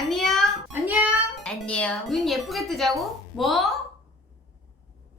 안녕. 안녕. 안녕. 눈 예쁘게 뜨자고? 뭐?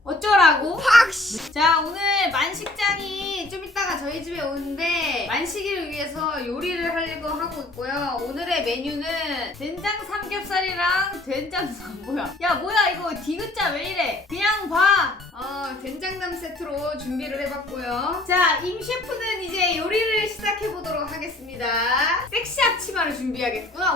어쩌라고? 팍! 자, 오늘 만식장이 좀 이따가 저희 집에 오는데 만식이를 위해서 요리를 하려고 하고 있고요. 오늘의 메뉴는 된장 삼겹살이랑 된장 뭐야? 야, 뭐야 이거 디귿자 왜 이래? 그냥 봐. 어, 된장남 세트로 준비를 해봤고요. 자, 임 셰프는 이제 요리를 시작해 보도록 하겠습니다. 섹시 앞치마를 준비하겠구나.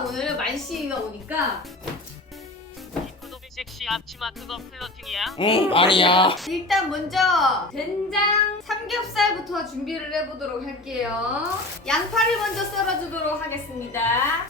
오늘 만식이가 오니까 섹시 앞치마 그거 플러팅이야? 응 아니야 일단 먼저 된장 삼겹살부터 준비를 해보도록 할게요. 양파를 먼저 썰어주도록 하겠습니다.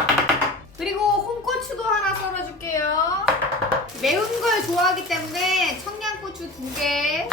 그리고 홍고추도 하나 썰어줄게요. 매운 걸 좋아하기 때문에 청양고추 두 개.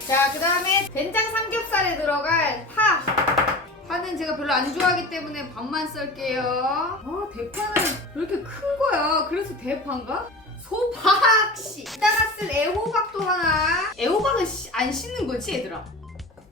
자, 그 다음에 된장 삼겹살에 들어갈 파. 파는 제가 별로 안 좋아하기 때문에 반만 썰게요. 아, 대파는 왜 이렇게 큰 거야? 그래서 대파인가? 소박 씨. 이따가 쓸 애호박도 하나. 애호박은 씨- 안 씻는 거지 얘들아?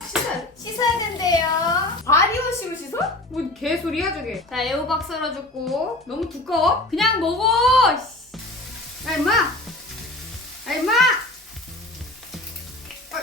씻어야, 씻어야 된대요. 바리워시로 씻어? 뭔 개소리야 저게. 자 애호박 썰어줬고 너무 두꺼워? 그냥 먹어. 씨. 야 임마. 야 임마. 어,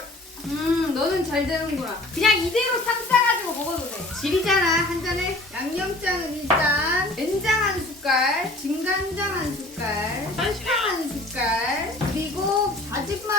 음 너는 잘 되는구나. 그냥 이대로 쌈 싸가지고 먹어도 돼. 질이잖아 한 잔에. 양념장은 일단 된장 한 숟갈, 진간장 한 숟갈, 설탕 한 숟갈, 그리고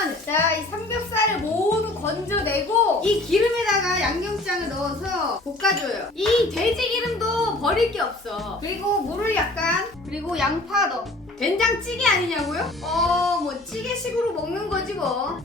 다진마늘. 자, 이 삼겹살을 모두 건져내고 이 기름에다가 양념장을 넣어서 볶아줘요. 이 돼지 기름도 버릴 게 없어. 그리고 물을 약간, 그리고 양파 넣어. 된장찌개 아니냐고요? 어, 뭐 찌개식으로 먹는 거지 뭐.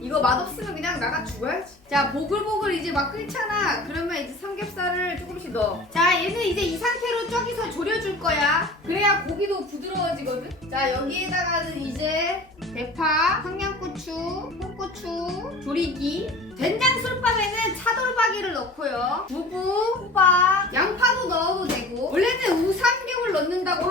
이거 맛없으면 그냥 나가 죽어야지. 자, 보글보글 이제 막 끓잖아. 그러면 이제 삼겹살을 조금씩 넣어. 자, 얘는 이제 이 상태로 저기서 졸여줄 거야. 그래야 고기도 부드러워지거든. 자, 여기에다가는 이제 대파, 청양고추, 홍고추, 조리기, 된장 술밥에는 차돌박이를 넣고요. 두부, 호박, 양파도 넣어도 되고. 원래는 우삼겹을 넣는다고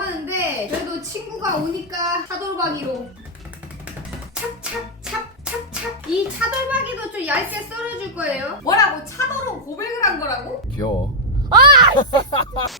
하는데 그래도 친구가 오니까 차돌박이로 이 차돌박이도 좀 얇게 썰어줄 거예요. 뭐라고? 차도로 고백을 한 거라고? 귀여워.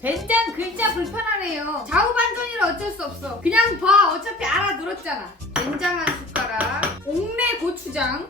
된장 글자 불편하네요. 좌우반전이라 어쩔 수 없어. 그냥 봐. 어차피 알아들었잖아. 된장 한 숟가락. 옥내 고추장.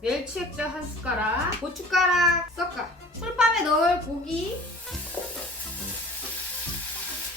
멸치액젓 한 숟가락. 고춧가락 섞어. 술밥에 넣을 고기.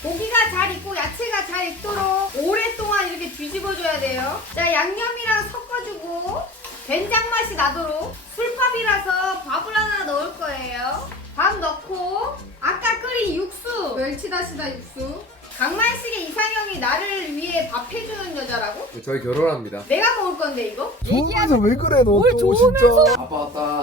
고기가 잘 익고 야채가 잘 익도록 오랫동안 이렇게 뒤집어줘야 돼요. 자, 양념이랑 섞어 주고 된장 맛이 나도록 술밥이라서 밥을 하나 넣을 거예요. 밥 넣고 아까 끓인 육수 멸치다시다 육수 강만식의 이상형이 나를 위해 밥 해주는 여자라고? 저희 결혼합니다 내가 먹을 건데 이거? 좋으면서 왜 그래 너또 진짜 아빠 왔다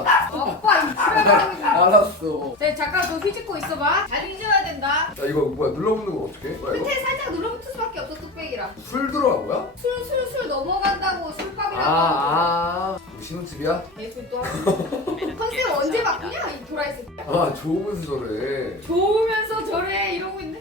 아빠 이 불안한 알았어 자, 잠깐 너 휘짓고 있어봐. 잘 잊어야 된다. 야 이거 뭐야 눌러붙는 건 어떻게 해? 뭐야 이거 끝에 살짝 눌러붙을 수밖에 없어 뚝배기랑. 술 들어간 거야? 술 술 술 넘어간다고 술밥이라고. 아아 신혼집이야? 예술 또 하고. 컨셉 언제 바꾸냐 이 도라이 새끼야. 아 좋으면서 저래 좋으면서 저래 이러고 있네.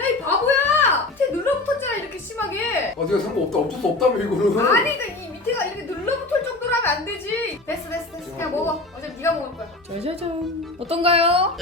아, 야이 바보야. 밑에 눌러붙었잖아 이렇게 심하게. 아 네가 상관 없다 없을 수 없다며 이거는 아니 그이 밑에가 이렇게 눌러붙을 정도로 하면 안 되지. 됐어 됐어 됐어. 그냥 먹어. 어차피 네가 먹을 거야. 짜자잔. 어떤가요?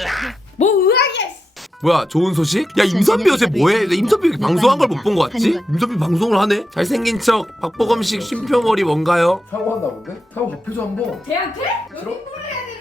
뭐 의학이야. 씨. 뭐야 좋은 소식? 야 임선비 요새 뭐해? 나 임선비 방송한 걸 못본거 같지? 임선비 방송을 하네? 잘생긴 척 박보검식 쉼표머리 뭔가요? 본데? 상호 밥 해줘 한번 걔한테? 몇 싫어? 해야 되는 거야?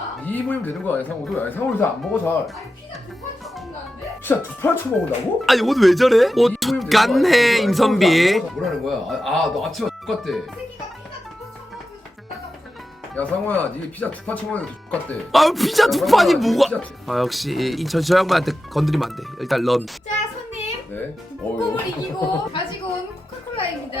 2인분이면 되는 거 아니야 상호도? 아니 상호 요새 안 먹어 잘 아니 피자 두판 처먹는다는데? 진짜 두팔 쳐먹는다고? 아니 옷왜 저래? 옷 X같네 임선비 뭐라는 거야? 아 너 아침에 X같대 새끼가 피자 두판 처먹어서 죽겠다고 저래 야 상호야 니 피자 두판 쳐먹는데 X같대 아 피자 두 판이 야, 뭐가 아 역시 이저 저 양반한테 건드리면 안돼 일단 런 자 손님 네. 콩을 이기고 가지고 온 코카콜라입니다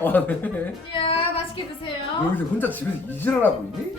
아 네. 이야 맛있게 드세요 여기서 혼자 집에서 이질하라고 있니?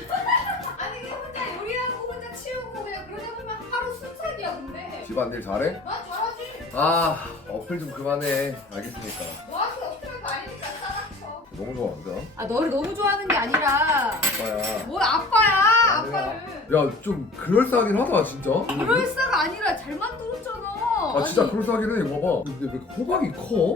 집안일 잘해? 난 잘하지. 아 어플 좀 그만해. 알겠으니까. 너한테 아니니까 싸닥쳐. 너무 좋아한다 아 너를 너무 좋아하는 게 아니라 아빠야. 뭘 아빠야 아니야. 아빠를. 야 좀 그럴싸하긴 하다 진짜. 그럴싸가 아니라 잘 만들었잖아. 아 진짜 그럴싸하긴 해. 봐봐. 근데 왜 이렇게 호박이 커?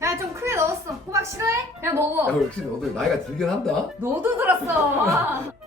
야좀 크게 넣었어. 호박 싫어해? 그냥 먹어. 야 역시 너도 나이가 들긴 한다. 너도 들었어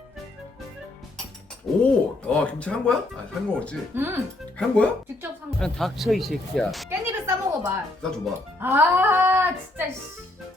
오, 아 김치 한 거야? 아, 한 거였지. 음 한 거야? 직접 산 그냥 닥쳐 이 새끼야. 깻잎을 싸 먹어봐 나 줘봐. 아 진짜 씨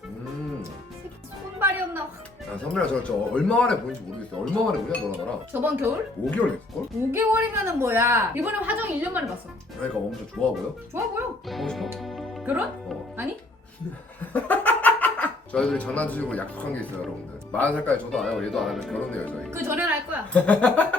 음. 새끼 손발이 없나 확. 아 선배랑 저, 저 얼마 만에 보는지 모르겠어. 얼마 만에 보냐 너랑 나랑? 저번 겨울? 5개월 됐을걸? 5개월이면은 뭐야 이번에 화정 1년 만에 봤어 그러니까 엄청 좋아 보여? 좋아 보여 보고 싶어? 결혼? 어. 아니? 저희들이 장난치고 약속한 게 있어요 여러분들. 40살까지 저도 안 하고 얘도 안 하면 결혼해요 저희. 그 전에는 할 거야 아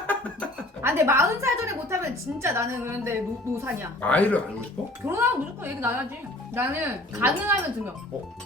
근데 40살 전에 못하면 진짜 나는 그런데 노, 노산이야 아이를 가지고 싶어? 결혼하면 무조건 얘기 나야지 나는 가능하면 두 명 어?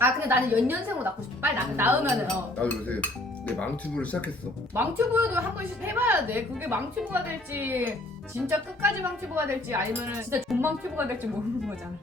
아 근데 나는 연년생으로 낳고 싶어 빨리 낳, 낳으면은 어. 나도 요새 내 망튜브를 시작했어. 망튜브도 한 번씩 해봐야 돼 그게 망튜브가 될지 진짜 끝까지 망튜브가 될지 아니면은 진짜 존망튜브가 될지 모르는 거잖아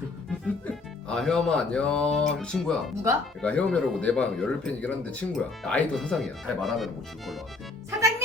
아 혜엄아 안녕. 친구야. 누가? 그러니까 혜엄이라고 내 방 열흘 팬이긴 한데 친구야. 아이도 사상이야. 잘 말하면 못줄 걸로 알아. 사장님!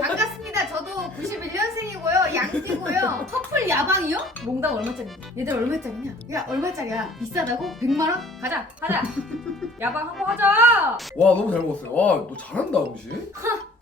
반갑습니다. 저도 91년생이고요. 양띠고요. 커플 야방이요? 몽당 얼마짜리? 얘들 얼마짜리냐? 야 얼마짜리야? 비싸다고? 100만 원? 가자 가자. 야방 한번 하자. 와 너무 잘 먹었어요. 와 너 잘한다 음식.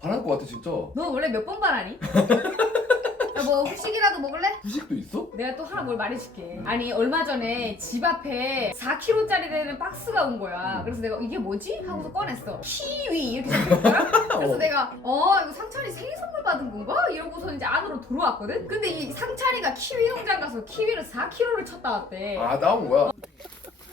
잘할 것 같아 진짜. 너 원래 몇 번 말하니? 뭐 후식이라도 먹을래? 후식도 있어? 내가 또 하나 뭘 말해줄게. 아니 얼마 전에 집 앞에 4kg짜리 되는 박스가 온 거야. 그래서 내가 이게 뭐지? 하고서 꺼냈어. 키위 이렇게 적혀있더라. 그래서 어. 내가 어 이거 상철이 생일 선물 받은 건가? 이러고서 이제 안으로 들어왔거든. 근데 이 상철이가 키위 농장 가서 키위를 4kg를 쳤다 왔대. 아 나온 거야.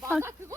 맞아 그거?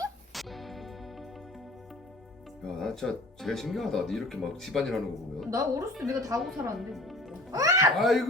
야, 나 진짜 제일 신기하다. 네 이렇게 막 집안일 하는 거 보면. 나 어렸을 때 내가 다 하고 살았는데. 아이고.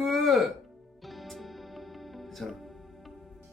괜찮아.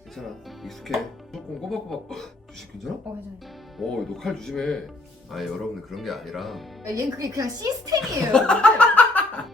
괜찮아. 익숙해. 조금 꼬박꼬박. 주식 괜찮아? 어 괜찮아. 오, 너칼 조심해. 아, 여러분들 그런 게 아니라. 야, 얘는 그게 그냥 시스템이에요. 여러분들.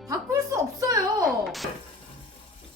바꿀 수 없어요.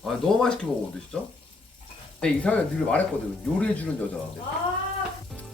아, 너무 맛있게 먹었는데 진짜? 내 이상하게 늘 말했거든. 요리해주는 여자. 아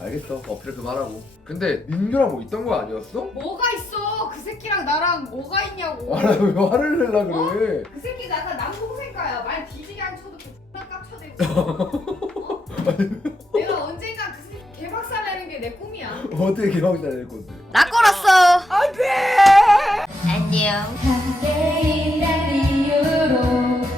알겠어. 어필 그만하고. 근데 민규랑 뭐 있던 거 아니었어? 뭐가 있어? 그 새끼랑 나랑 뭐가 있냐고. 아, 나왜 화를 내려 그래? 그 새끼 나가 남동생가야. 말 뒤지게 안 쳐도 존나 깝쳐대고. 어? 내가 언젠가 그 새끼 개박살 내는 게 내 꿈이야. 어떻게 개방자 낼 건데? 나 걸었어. 함께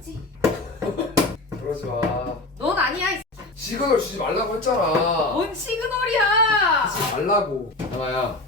맞지? 그러지 마. 넌 아니야. 이 시그널 주지 말라고 했잖아. 뭔 시그널이야? 주지 말라고. 하나야.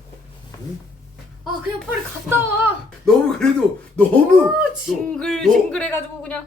아 그냥 빨리 갔다 와. 너무 그래도 너무 징글 너- 징글해가지고 그냥.